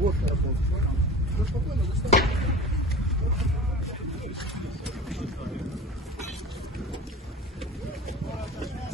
Вот карапон. Ну, спокойно, достань.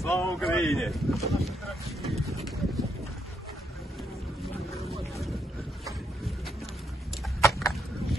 Слава Україні!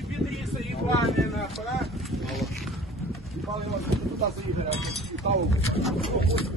Петриса ебали нахуй, а? Ебал его, туда за Игоря, и Павловка.